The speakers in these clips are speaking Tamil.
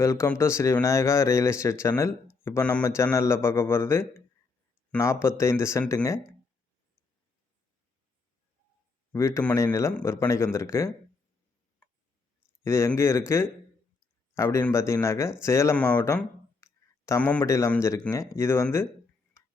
Welcome to Sri Vinayaka real estate channel இப்போ நம்ம சேனலில் பார்க்க போகிறது நாற்பத்தைந்து சென்ட்டுங்க. வீட்டு மனை நிலம் விற்பனைக்கு வந்திருக்கு. இது எங்கே இருக்குது அப்படின்னு பார்த்தீங்கன்னாக்க சேலம் மாவட்டம் தம்மம்பட்டியில் அமைஞ்சிருக்குங்க. இது வந்து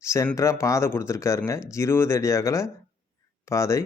சென்ட்ராக பாதை கொடுத்துருக்காருங்க. இருபது அடி அகல பாதை.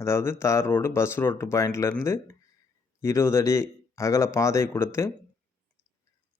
அதாவது தார் ரோடு பஸ் ரோட்டு பாயிண்ட்லேருந்து இருபது அடி அகல பாதை கொடுத்து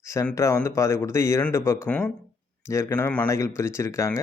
சென்டராக வந்து பாதை கொடுத்து இரண்டு பக்கமும் ஏற்கனவே மனைகள் பிரிச்சிருக்காங்க.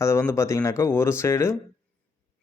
அதை வந்து பார்த்திங்கனாக்கா ஒரு சைடு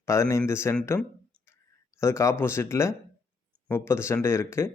பதினைந்து சென்ட்டும் அதுக்கு ஆப்போசிட்டில் முப்பது சென்ட் இருக்குது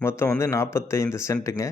மொத்தம் வந்து நாற்பத்தைந்து சென்ட்டுங்க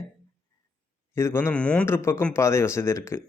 இதுக்கு வந்து மூன்று பக்கம் பாதை வசதி இருக்குது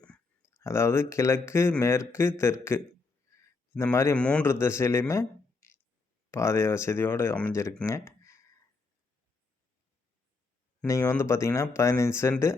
அதாவது கிழக்கு மேற்கு தெற்கு. இந்த மாதிரி மூன்று திசையிலையுமே பாதை வசதியோடு அமைஞ்சிருக்குங்க. நீங்கள் வந்து பார்த்தீங்கன்னா பதினஞ்சு சென்ட்டு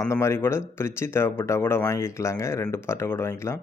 அந்த மாதிரி கூட பிரித்து தேவைப்பட்டால் கூட வாங்கிக்கலாங்க. ரெண்டு பார்ட்டை கூட வாங்கிக்கலாம்.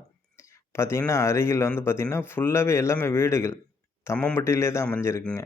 பார்த்திங்கன்னா அருகில் வந்து பார்த்திங்கன்னா ஃபுல்லாகவே எல்லாமே வீடுகள். தம்மம்பட்டியிலே தான் அமைஞ்சிருக்குங்க.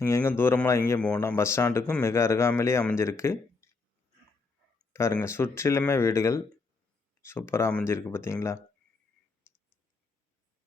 நீங்கள் எங்கேயும் தூரமெலாம் எங்கேயும் போகணும் பஸ் ஸ்டாண்டுக்கும் மிக அருகாமையிலே அமைஞ்சிருக்கு. பாருங்கள் சுற்றிலுமே வீடுகள். சூப்பராக அமைஞ்சிருக்கு பார்த்தீங்களா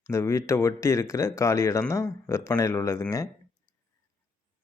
இந்த வீட்டை ஒட்டி இருக்கிற காலி இடம் தான் விற்பனையில் உள்ளதுங்க.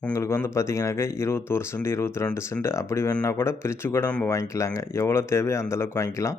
உங்களுக்கு வந்து பார்த்திங்கனாக்கா இருபத்தோரு சென்ட் இருபத்தி ரெண்டு சென்ட் அப்படி வேணுன்னா கூட பிரித்து கூட நம்ம வாங்கிக்கலாங்க. எவ்வளோ தேவையோ அந்தளவுக்கு வாங்கிக்கலாம்.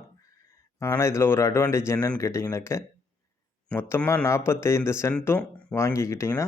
ஆனால் இதில் ஒரு அட்வான்டேஜ் என்னன்னு கேட்டிங்கனாக்க மொத்தமாக நாற்பத்தைந்து சென்ட்டும் வாங்கிக்கிட்டிங்கன்னா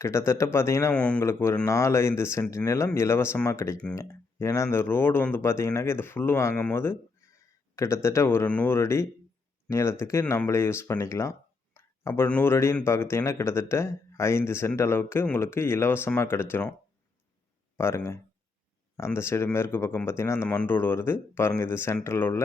கிட்டத்தட்ட பார்த்திங்கன்னா உங்களுக்கு ஒரு நாலு ஐந்து சென்ட் நிலம் இலவசமாக கிடைக்குங்க. ஏன்னா இந்த ரோடு வந்து பார்த்திங்கனாக்கா இது ஃபுல்லு வாங்கும் போது கிட்டத்தட்ட ஒரு நூறு அடி நீளத்துக்கு நம்மளே யூஸ் பண்ணிக்கலாம். அப்புறம் நூறு அடின்னு பார்த்தீங்கன்னா கிட்டத்தட்ட ஐந்து சென்ட் அளவுக்கு உங்களுக்கு இலவசமாக கிடச்சிரும். பாருங்கள் அந்த சைடு மேற்கு பக்கம் பார்த்திங்கன்னா அந்த மண் ரோடு வருது. பாருங்கள் இது சென்ட்ரலில் உள்ள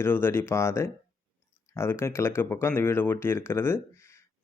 இருபது அடி பாதை. அதுக்கும் கிழக்கு பக்கம் அந்த வீடு ஓட்டி இருக்கிறது.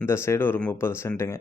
இந்த சைடு ஒரு முப்பது சென்ட்டுங்க.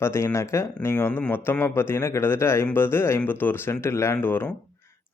பார்த்தீங்கன்னாக்கா நீங்கள் வந்து மொத்தமாக பார்த்தீங்கன்னா கிட்டத்தட்ட ஐம்பது ஐம்பத்தோரு சென்ட்டு லேண்டு வரும்.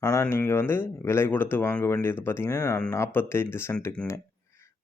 ஆனால் நீங்கள் வந்து விலை கொடுத்து வாங்க வேண்டியது பார்த்திங்கன்னா நாற்பத்தைந்து சென்ட்டுக்குங்க.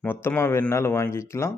மொத்தமாக வேணுனாலும் வாங்கிக்கலாம்.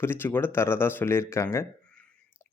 பிரித்து கூட தரதாக சொல்லியிருக்காங்க.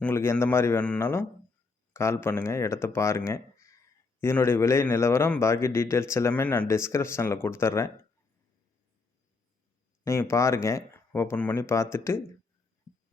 உங்களுக்கு எந்த மாதிரி வேணும்னாலும் கால் பண்ணுங்கள் இடத்த பாருங்கள் இதனுடைய விலை நிலவரம் பாக்கி டீட்டெயில்ஸ் எல்லாமே நான் டிஸ்கிரிப்ஷனில் கொடுத்துட்றேன். நீங்கள் பாருங்கள் ஓப்பன் பண்ணி பார்த்துட்டு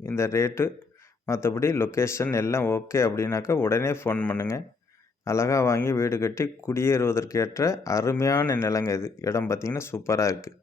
இந்த ரேட்டு மற்றபடி லொக்கேஷன் எல்லாம் ஓகே அப்படின்னாக்கா உடனே ஃபோன் பண்ணுங்கள் அழகாக வாங்கி வீடு கட்டி குடியேறுவதற்கு ஏற்ற அருமையான நிலங்க இது. இடம் பார்த்திங்கன்னா சூப்பராக இருக்குது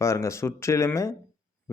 பாருங்கள் சுற்றிலுமே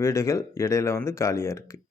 வீடுகள் இடையில வந்து காலியாக இருக்குது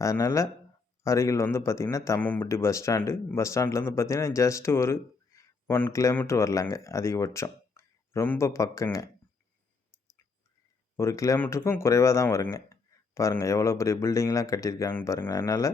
அதனால் அருகில் வந்து பார்த்திங்கன்னா தம்மம்பட்டி பஸ் ஸ்டாண்டு பஸ் ஸ்டாண்ட்லேருந்து பார்த்திங்கன்னா ஜஸ்ட்டு ஒரு ஒன் கிலோமீட்டர் வரலாங்க அதிகபட்சம். ரொம்ப பக்கங்க. ஒரு கிலோமீட்டருக்கும் குறைவாக தான் வருங்க. பாருங்கள் எவ்வளோ பெரிய பில்டிங்லாம் கட்டியிருக்காங்கன்னு பாருங்கள் அதனால்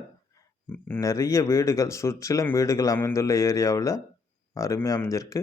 நிறைய வீடுகள் சுற்றிலும் வீடுகள் அமைந்துள்ள ஏரியாவில் அருமையாக அமைஞ்சிருக்கு.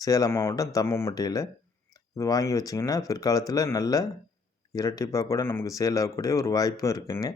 சேலம் மாவட்டம் தம்மம்பட்டியில். இது வாங்கி வச்சிங்கன்னா பிற்காலத்தில் நல்ல இரட்டிப்பாக கூட நமக்கு சேல் ஆகக்கூடிய ஒரு வாய்ப்பும் இருக்குங்க.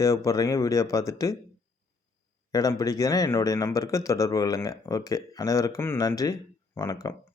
தேவைப்படுறீங்க வீடியோ பார்த்துட்டு இடம் பிடிக்குதுன்னா என்னுடைய நம்பருக்கு தொடர்பு கொள்ளுங்கள் ஓகே அனைவருக்கும் நன்றி. வணக்கம்.